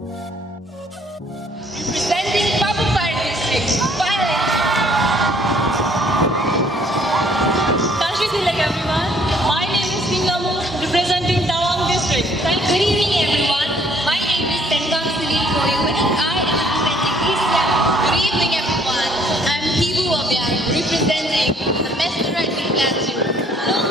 You present.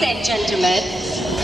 Ladies and gentlemen,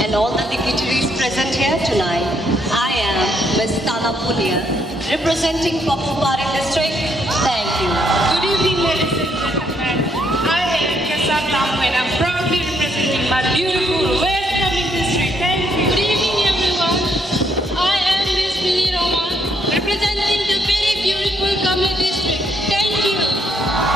and all the dignitaries present here tonight, I am Ms. Tana Punia, representing Papum Pare district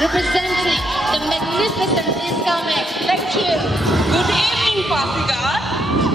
representing the magnificent Islamic. Thank you. Good evening, Fasigar.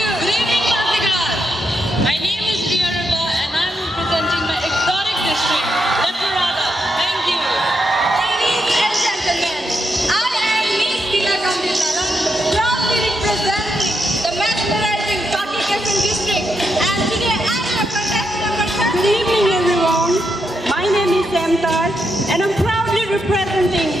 And I'm proudly representing